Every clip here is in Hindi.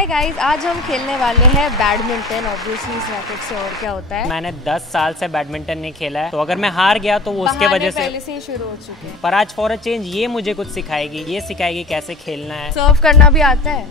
हाय गाइस आज हम खेलने वाले हैं बैडमिंटन ऑब्वियसली इस रैकेट से और क्या होता है? मैंने 10 साल से बैडमिंटन नहीं खेला है। तो अगर मैं हार गया तो वो उसके वजह से पहले से ही शुरू हो चुके हैं। पर आज फॉर अ चेंज ये मुझे कुछ सिखाएगी। ये सिखाएगी कैसे खेलना है। सर्व करना भी आता है।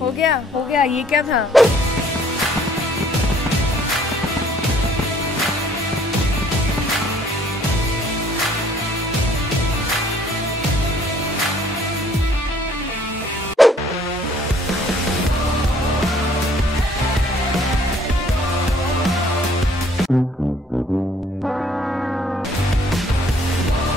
हो गया? हो गया। ये क्या था?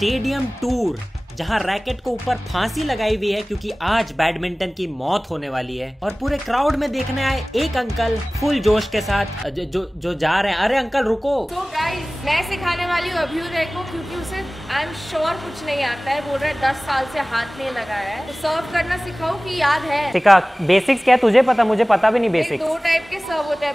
स्टेडियम टूर जहाँ रैकेट को ऊपर फांसी लगाई हुई है क्योंकि आज बैडमिंटन की मौत होने वाली है। और पूरे क्राउड में देखने आए एक अंकल फुल जोश के साथ जो जो, जो जा रहे हैं। अरे अंकल रुको। तो गाइस मैं सिखाने वाली हूँ अभ्युदय को क्योंकि उसे आई एम श्योर कुछ नहीं आता है। बोल रहा है दस साल से हाथ नहीं लगाया है। तो सर्व करना सिखाओ कि याद है। सिखा बेसिक्स क्या तुझे पता मुझे पता भी नहीं बेसिक दो टाइप के सर्व होते हैं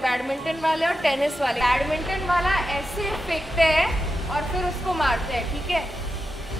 बैडमिंटन वाले और टेनिस वाले। बैडमिंटन वाला ऐसे फेंकते हैं और फिर उसको मारते हैं ठीक है?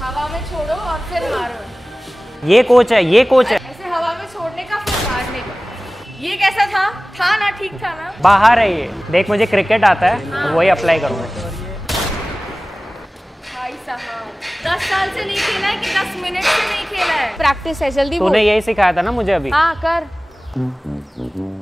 हवा में छोड़ो और फिर मारो। ये कोच है ये कोच है। ऐसे हवा में छोड़ने का फिर मारने का ये कैसा था? था ना ठीक था ना? बाहर है ये। देख मुझे क्रिकेट आता है तो वही अप्लाई करूँगा। दस साल से नहीं खेला है कि दस मिनट से नहीं खेला है? प्रैक्टिस है जल्दी तूने यही सिखाया था ना मुझे अभी? हाँ कर।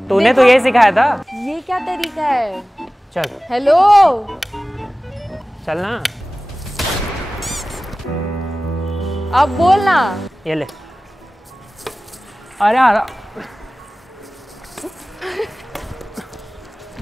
तूने तो यही सिखाया था? ये क्या तरीका है? चल। हेलो चल ना। अब बोल ना। ये ले। अरे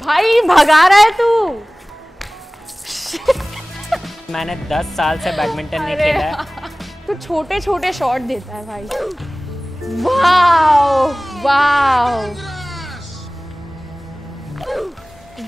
भाई भगा रहा है तू। मैंने 10 साल से बैडमिंटन नहीं खेला है। तू छोटे छोटे शॉट देता है भाई। Wow wow.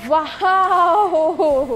Wow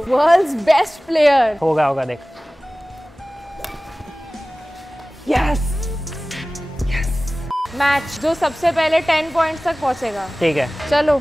world's best player होगा होगा देख। यस यस मैच जो सबसे पहले टेन पॉइंट्स तक पहुंचेगा। ठीक है। चलो।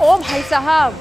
ओ भाई साहब।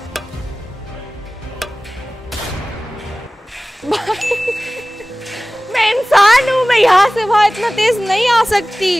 मैं इंसान हूँ मैं यहाँ से वहाँ इतना तेज नहीं आ सकती।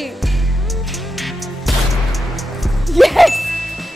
यस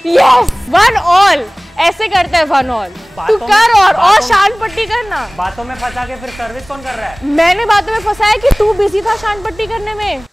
यस वन ऑल ऐसे करते हैं वन ऑल तू कर और और शान पट्टी करना। बातों में फंसा के फिर सर्विस कौन कर रहा है? मैंने बातों में फंसाया कि तू बिज़ी था शान पट्टी करने में।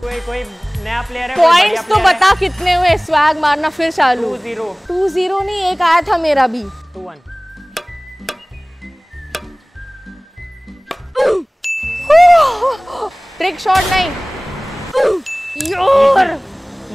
कोई कोई नया प्लेयर है पॉइंट्स तो बता कितने हुए स्वैग मारना फिर चालू। टू ज़ीरो टू ज़ीरो नहीं एक आया था मेरा भी। टू वन ट्रिक शॉट नहीं। योर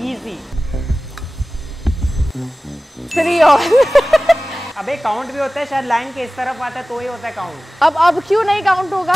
इजी थ्री और अबे काउंट भी होता है शायद लाइन के इस तरफ़ आता है तो ही होता है काउंट अब अब क्यों नहीं काउंट होगा?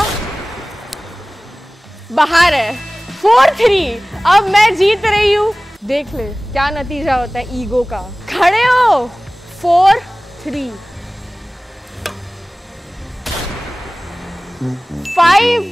बाहर है। फोर थ्री अब मैं जीत रही हूँ। देख ले क्या नतीजा होता है ईगो का। खड़े हो। फोर थ्री फाइव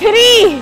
थ्री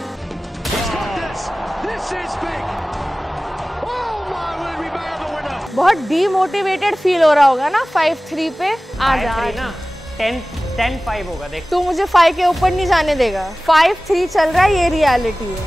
बहुत डीमोटिवेटेड फील हो रहा होगा ना? फाइव थ्री पे आ जा। Five three ten ten five होगा देख। तू मुझे फाइव के ऊपर नहीं जाने देगा। फाइव थ्री चल रहा है ये रियलिटी है।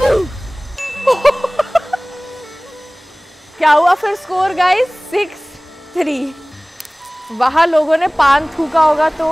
क्या हुआ फिर स्कोर गाइस सिक्स थ्री वहाँ लोगों ने पान थूका होगा तो?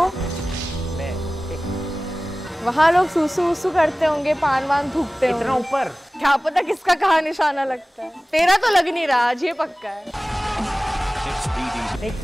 वहाँ लोग सूसू उसू करते होंगे पान वान थूकते होंगे। इतना ऊपर? क्या पता किसका कहा निशाना लगता है। तेरा तो लग नहीं रहा आज ये पक्का है।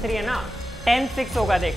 है ना होगा देख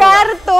कर तो।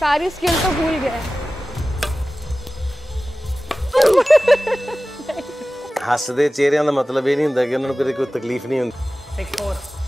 सारी स्किल तो भूल गए। हसते ਚਿਹਰਿਆਂ का मतलब ਇਹ नहीं होंगे ਕਿ ਉਹਨਾਂ ਨੂੰ ਕਦੇ ਕੋਈ ਤਕਲੀਫ ਨਹੀਂ ਹੁੰਦੀ 6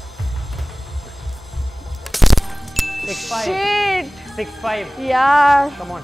Shit. Six five. Yeah. Come on.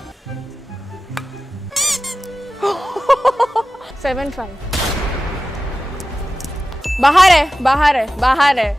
Seven five. बाहर है बाहर है बाहर है.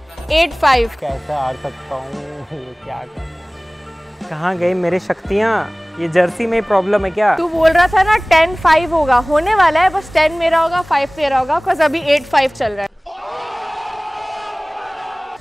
एट फाइव कैसे हार सकता हूँ? क्या कर कहाँ गई मेरी शक्तियाँ? ये जर्सी में प्रॉब्लम है क्या? तू बोल रहा था ना टेन फाइव होगा. होने वाला है बस टेन मेरा होगा फाइव तेरा होगा बिकॉज़ अभी एट फाइव चल रहा है.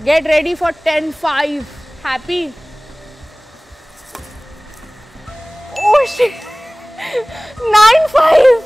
Get ready for ten five happy nine five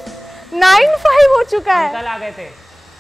nine five हो चुका है। अंकल आ गए थे।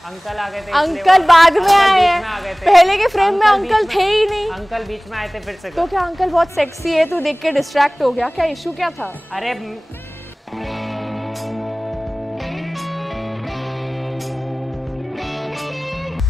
अंकल आ गए थे अंकल बाद में आए हैं। पहले के फ्रेम में अंकल थे ही नहीं। अंकल बीच में आए थे फिर से तो क्या अंकल बहुत सेक्सी है? तू देख के डिस्ट्रैक्ट हो गया। क्या इशू क्या था? अरे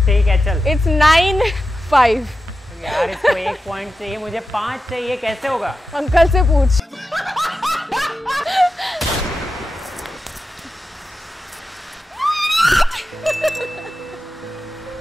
ठीक है चल। इट्स नाइन फाइव यार इसको एक पॉइंट चाहिए मुझे पाँच चाहिए कैसे होगा? अंकल से पूछ।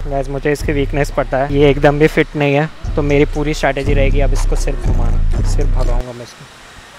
गैस मुझे इसकी वीकनेस पता है। ये एकदम भी फिट नहीं है तो मेरी पूरी स्ट्रैटेजी रहेगी अब इसको सिर्फ़ घुमाना। सिर्फ़ भगाऊँगा मैं इसको।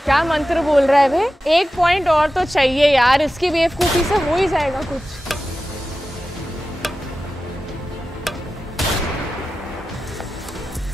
क्या मंत्र बोल रहा है भाई? एक पॉइंट और तो चाहिए यार इसकी बेवकूफ़ी से हो ही जाएगा कुछ।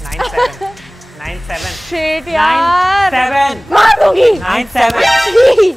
Nine seven nine seven shit यार। सेवन मार दूँगी। नाइन सेवन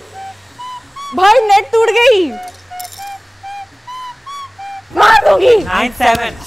भाई नेट टूट गई। मार दूँगी नाइन सेवन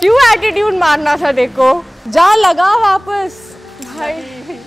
क्यों एटीट्यूड मारना था देखो? जा लगा वापस। भाई।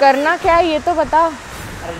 करना क्या है ये तो बता।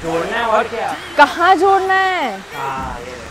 जोड़ना है और क्या? कहाँ जोड़ना है? हाँ ये।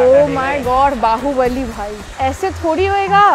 ओ माय गॉड बाहुबली भाई। ऐसे थोड़ी होएगा?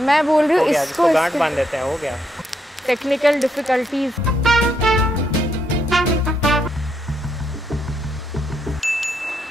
मैं बोल रही हूँ इसको बाँध देते हैं हो गया। Technical difficulties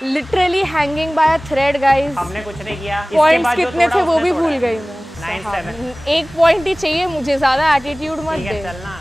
literally hanging by thread guys हमने कुछ नहीं किया। पॉइंट्स कितने थे वो भी भूल गई मैं. एक पॉइंट ही चाहिए मुझे ज़्यादा एटीट्यूड मत दे। चलना।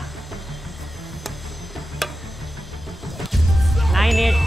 Nine eight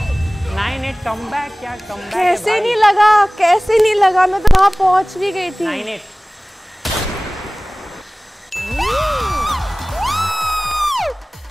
nine eight come back क्या कम बैक कैसे नहीं लगा? कैसे नहीं लगा? मैं तो वहाँ पहुँच भी गई थी। Nine eight.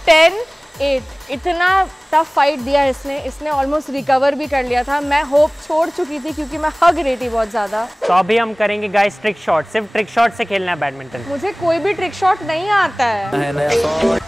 Ten eight. इतना टफ फाइट दिया इसने। इसने ऑलमोस्ट रिकवर भी कर लिया था। मैं होप छोड़ चुकी थी क्योंकि मैं हग रही थी बहुत ज़्यादा। तो अभी हम करेंगे गाइस ट्रिक शॉट सिर्फ़ ट्रिक शॉट से खेलना है बैडमिंटन मुझे कोई भी ट्रिक शॉट नहीं आता है।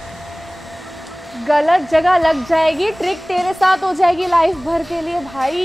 गलत जगह लग जाएगी ट्रिक तेरे साथ हो जाएगी लाइफ भर के लिए भाई।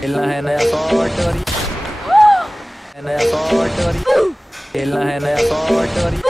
खेलना है नया शॉट और नया शॉट और खेलना है नया शॉट और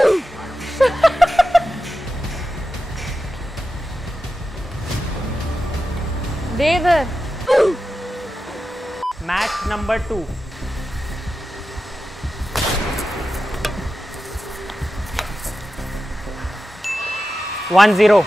दे इधर। Match number two One zero.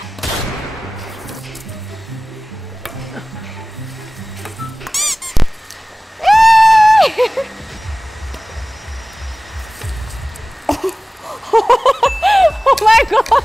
oh my god!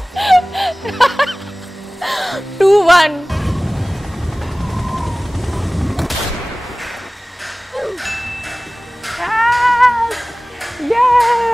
2 1. Yes! Yes!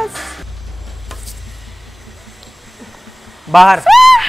बाहर।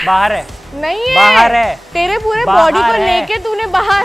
बाहर है। नहीं है। बाहर है। तेरे पूरे बॉडी को लेके तूने बाहर।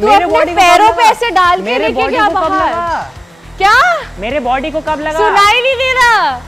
तू मेरे अपने को पैरों पे ऐसे डाल के लेके बॉडी गया को कब बाहर। क्या? मेरे बॉडी को कब लगा? सुनाई नहीं दे रहा।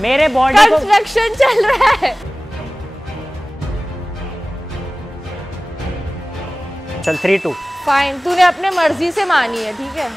मेरे बॉडी को कंस्ट्रक्शन चल रहा है। चल थ्री टू फाइन तूने अपने मर्ज़ी से मानी है ठीक है?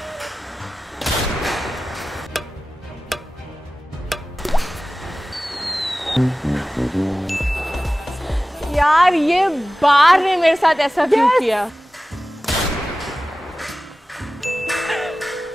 यार ये बार ने मेरे साथ ऐसा क्यों किया?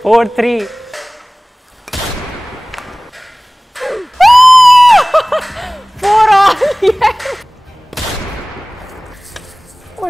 Four three four all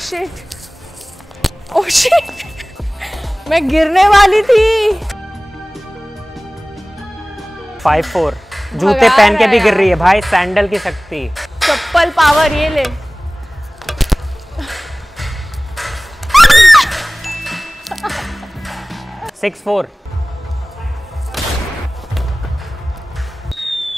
shit oh shit मैं गिरने वाली थी। फाइव फोर जूते पहन के भी गिर रही है। भाई सैंडल की शक्ति। चप्पल पावर ये ले। सिक्स फोर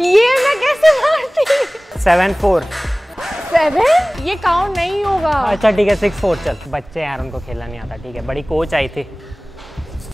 ये मैं कैसे मारती? सेवन फोर सेवन ये काउंट नहीं होगा। अच्छा ठीक है सिक्स फोर चल बच्चे यार उनको खेलना नहीं आता। ठीक है बड़ी कोच आई थी।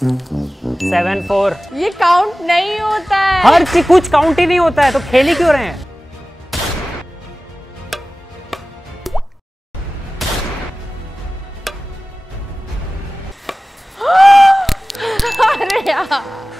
सेवन फोर ये काउंट नहीं होता है। हर चीज़ कुछ काउंट ही नहीं होता है तो खेल ही क्यों रहे हैं?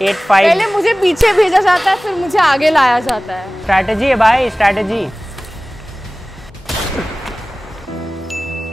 एट फाइव पहले मुझे पीछे भेजा जाता है फिर मुझे आगे लाया जाता है। स्ट्रैटेजी है भाई स्ट्रैटेजी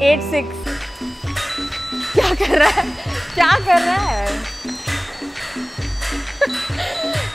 एट सिक्स क्या कर रहा है? क्या कर रहा है?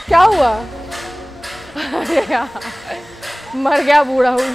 क्या हुआ? अरे यार मर गया बूढ़ा हूँ।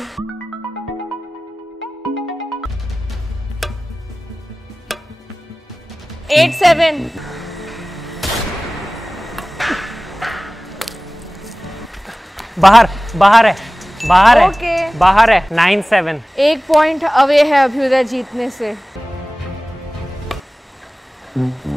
एट सेवन बाहर बाहर है बाहर। है बाहर है नाइन सेवन एक पॉइंट अवे है अभ्युदय जीतने से।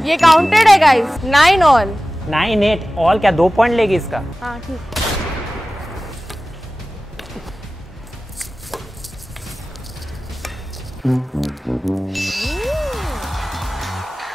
ये काउंटेड है guys nine all nine eight all क्या? दो पॉइंट लेगी इसका? हाँ ठीक।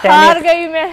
हार गई मैं।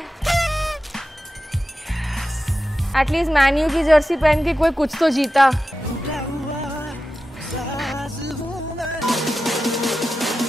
एटलीस्ट मैन्यू की जर्सी पहन के कोई कुछ तो जीता।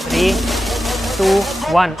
थ्री टू वन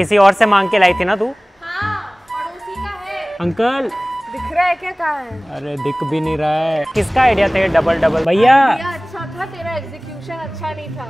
किसी और से मांग के लाई थी ना तू? हाँ है। अंकल। दिख रहा है क्या कहाँ है? अरे दिख भी नहीं रहा है। किसका आइडिया थे डबल डबल भैया। अच्छा था तेरा एग्जीक्यूशन अच्छा नहीं था।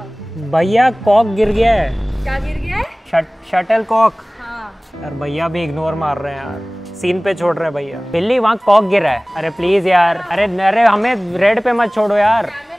भैया कॉक गिर गया है। क्या गिर गया है? शट, शटल कॉक हाँ। यार भैया भी इग्नोर मार रहे हैं यार। सीन पे छोड़ रहे हैं भैया। बिल्ली वहाँ कॉक गिरा है। अरे प्लीज़ यार। अरे अरे हमें रेड पे मत छोड़ो यार। है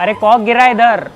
अरे कॉक गिरा है इधर।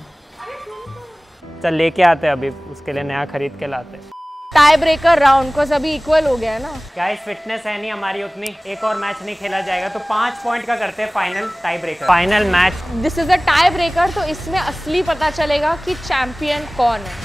चल लेके आते हैं अभी उसके लिए नया खरीद के लाते हैं। टाई ब्रेकर राउंड को अभी इक्वल हो गया है ना? क्या फिटनेस है नहीं हमारी उतनी। एक और मैच नहीं खेला जाएगा तो पाँच पॉइंट का करते हैं final tiebreaker final match this is a tiebreaker तो इसमें असली पता चलेगा कि चैंपियन कौन है।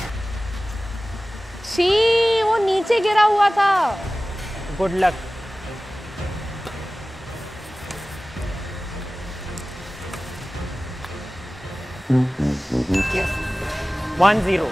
छी वो नीचे गिरा हुआ था। Good luck one zero.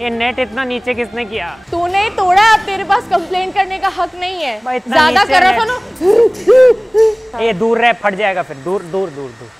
ये नेट इतना नीचे किसने किया? तूने ही तोड़ा अब तेरे पास कंप्लेंट करने का हक नहीं है। ज़्यादा कर रहा था ना ये दूर रहे फट जाएगा फिर। दूर दूर दूर दूर।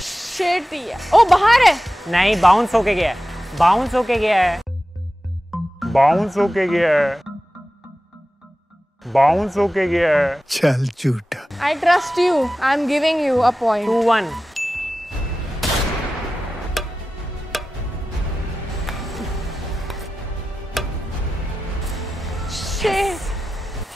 शेट ही है ओ बाहर है। नहीं बाउंस होके गया है। बाउंस होके गया है। बाउंस होके गया है। बाउंस होके गया है। चल झूठा। I trust you I am giving you a point two one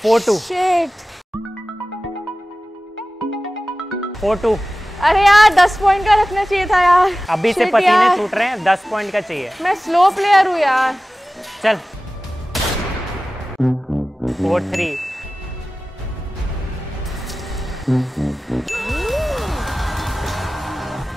four two shit four two अरे यार दस पॉइंट का रखना चाहिए था यार। अभी से पसीने छूट रहे हैं दस पॉइंट का चाहिए। मैं स्लो प्लेयर हूँ यार। चल। Four three.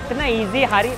इतना इजी हारी।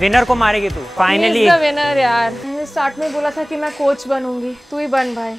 विनर को मारेगी तू फाइनली विनर यार। मैंने स्टार्ट में बोला था कि मैं कोच बनूँगी। तू ही बन भाई।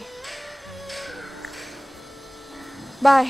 Bye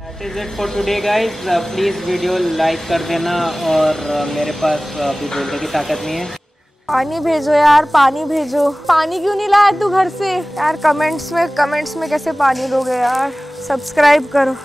that is it for today guys please video like कर देना और uh, मेरे पास अभी बोलने की ताकत नहीं है। पानी भेजो यार, पानी भेजो। पानी क्यों नहीं लाया तू घर से? यार कमेंट्स में कमेंट्स में कैसे पानी दोगे यार? सब्सक्राइब करो।